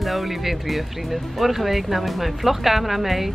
Hallo lieve interieurvrienden. Vorige week nam ik mijn vlogcamera mee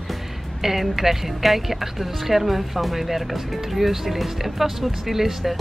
en kreeg je een kijkje achter de schermen van mijn werk als interieurstylist en vastgoedstyliste.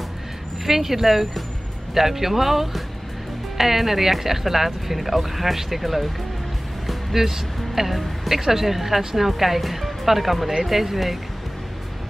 Vind je het leuk? Duimpje omhoog. En een reactie achterlaten vind ik ook hartstikke leuk. Dus uh, ik zou zeggen, ga snel kijken wat ik allemaal deed deze week.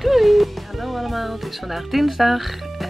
Doei! Hallo allemaal, het is vandaag dinsdag. Uh,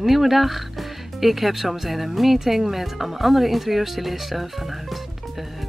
nieuwe dag. Ik heb zometeen een meeting met allemaal andere interieurstylisten vanuit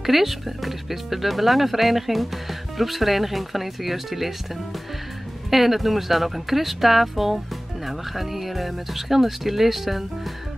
CRISP. CRISP is de Belangenvereniging, beroepsvereniging van interieurstylisten. En dat noemen ze dan ook een CRISP-tafel. Nou, we gaan hier uh, met verschillende stylisten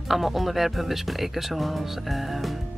allemaal onderwerpen bespreken zoals... Uh,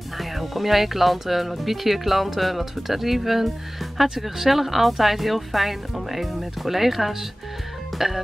nou ja, hoe kom jij je klanten? Wat bied je je klanten? Wat voor tarieven? Hartstikke gezellig altijd. Heel fijn om even met collega's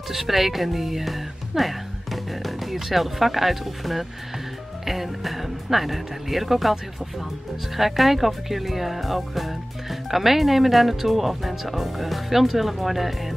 te spreken die, nou ja, die hetzelfde vak uitoefenen. En um, nou, daar, daar, leer ik ook altijd heel veel van. Dus ik ga kijken of ik jullie uh, ook uh, kan meenemen daar naartoe. Of mensen ook gefilmd willen worden. En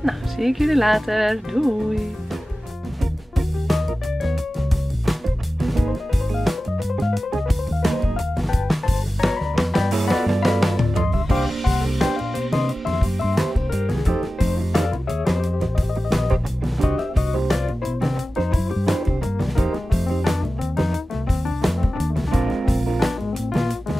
nou, zie ik jullie later. Doei!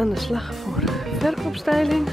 Aan de slag voor verkoopstyling.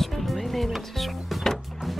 Spullen meenemen, het is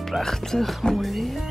prachtig mooi weer.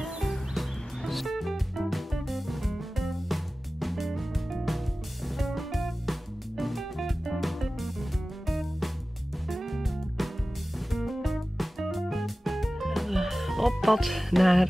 Op pad naar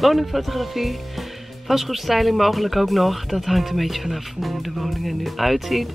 woningfotografie. Vastgoedstyling mogelijk ook nog. Dat hangt een beetje vanaf hoe de woning er nu uitziet.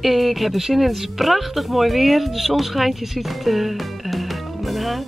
Ik heb er zin in. Het is prachtig mooi weer. De zon schijnt. Je ziet het uh, op mijn haar.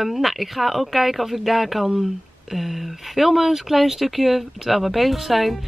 Um, nou, ik ga ook kijken of ik daar kan uh, filmen. Een klein stukje. Terwijl we bezig zijn.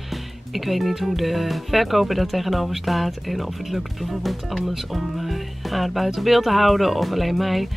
Ik weet niet hoe de verkoper daar tegenover staat. En of het lukt bijvoorbeeld anders om haar buiten beeld te houden. Of alleen mij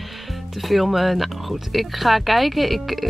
te filmen. Nou goed, ik ga kijken. Ik...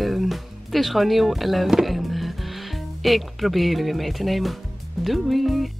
Het is gewoon nieuw en leuk en uh, ik probeer jullie weer mee te nemen. Doei!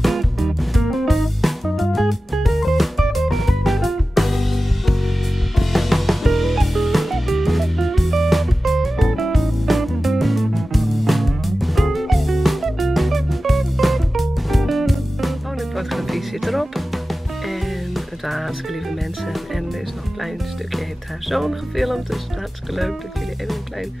Hartstikke lieve mensen. En er is nog een klein stukje, heeft haar zoon gefilmd. Dus hartstikke leuk dat jullie even een klein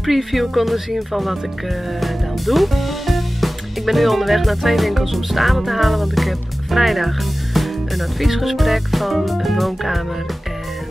preview konden zien van wat ik uh, dan doe. Ik ben nu onderweg naar twee winkels om stalen te halen. Want ik heb vrijdag een adviesgesprek van een woonkamer. En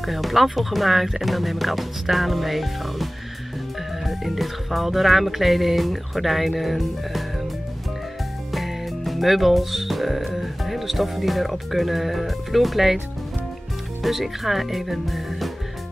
ik heb een plan voor gemaakt. En dan neem ik altijd stalen mee van uh, in dit geval de ramenkleding, gordijnen... Uh, meubels, uh, de stoffen die erop kunnen, vloerkleed. Dus ik ga even uh,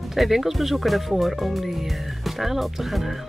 twee winkels bezoeken daarvoor om die uh, stalen op te gaan halen.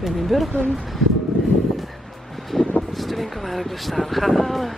Ik ben in Burgen. Dit is de winkel waar ik de stalen ga halen.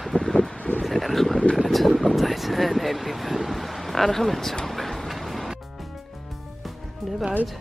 Het er erg leuk uit. Altijd een hele lieve, aardige mensen de buit.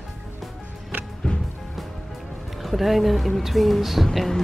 Gordijnen, in-betweens en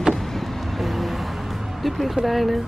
uh, dupli gordijnen.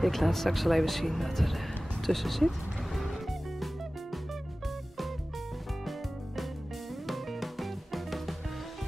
Ik laat straks wel even zien wat er uh, tussen zit.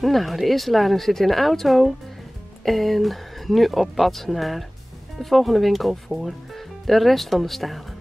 Nou, de eerste lading zit in de auto. En nu op pad naar de volgende winkel voor de rest van de stalen.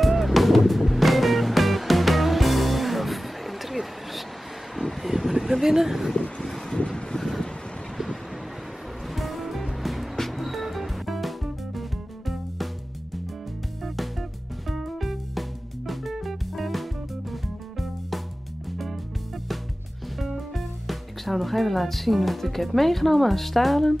Zou nog even laten zien wat ik heb meegenomen aan stalen.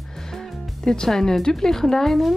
Dit zijn uh, dupli gordijnen.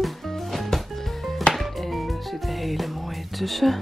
En er zitten hele mooie tussen.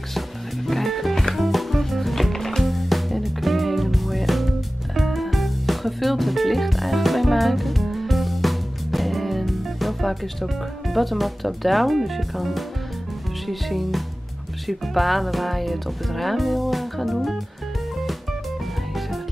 Ik zal even kijken. En dan kun je hele mooie uh, gefilterd licht eigenlijk bij maken. En heel vaak is het ook bottom-up, top-down. Dus je kan precies zien, precies bepalen waar je het op het raam wil uh, gaan doen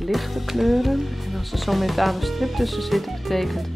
lichte kleuren. En als er zo'n metalen strip tussen zit, betekent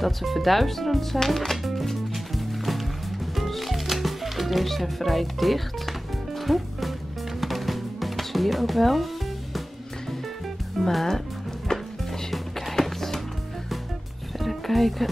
dat ze verduisterend zijn. Dus deze zijn vrij dicht. Dat zie je ook wel. Maar als je kijkt, verder kijken.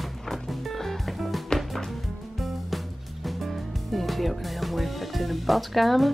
Hier zie je ook een heel mooi effect in de badkamer.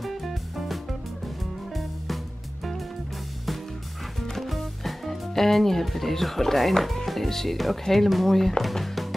En je hebt deze gordijnen. Deze zie je ook hele mooie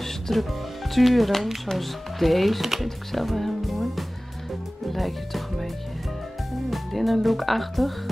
structuren. Zoals deze vind ik zelf wel heel mooi. Lijkt je toch een beetje eh, linnenlook-achtig.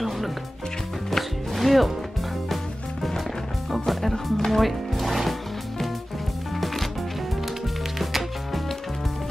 Persoonlijk heel ook wel erg mooi.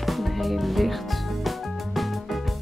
Een heel licht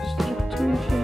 structuurtje.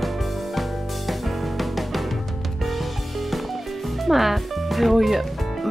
Maar wil je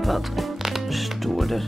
wat stoerder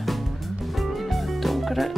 wat donkere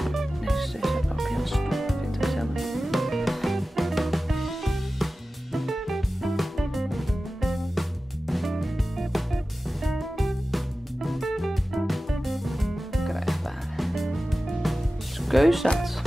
keus zat.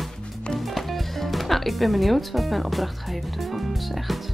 Nou, ik ben benieuwd wat mijn opdrachtgever ervan zegt.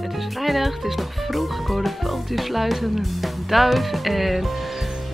Het is vrijdag, het is nog vroeg. Ik hoor de vogeltjes fluiten, een duif en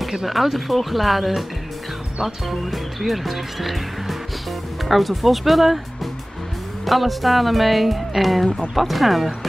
ik heb mijn auto volgeladen en ik ga pad voor interieuradvies te geven. Auto vol spullen, alle stalen mee en op pad gaan we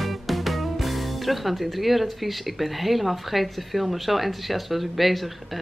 terug van het interieuradvies. Ik ben helemaal vergeten te filmen. Zo enthousiast was ik bezig uh,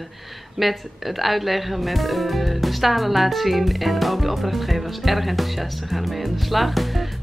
met het uitleggen, met uh, de stalen laten zien. En ook de opdrachtgever was erg enthousiast. Ze gaan ermee aan de slag.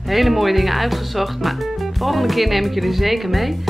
Hele mooie dingen uitgezocht. Maar volgende keer neem ik jullie zeker mee.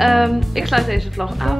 Um, ik sluit deze vlog af.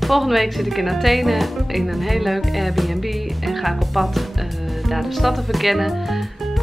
Volgende week zit ik in Athene in een heel leuk Airbnb. En ga ik op pad uh, daar de stad te verkennen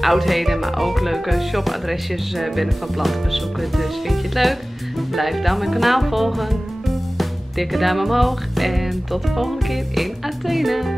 oudheden, maar ook leuke shopadresjes ik van plan te bezoeken. Dus vind je het leuk? Blijf dan mijn kanaal volgen. Dikke duim omhoog en tot de volgende keer in Athene.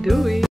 Doei!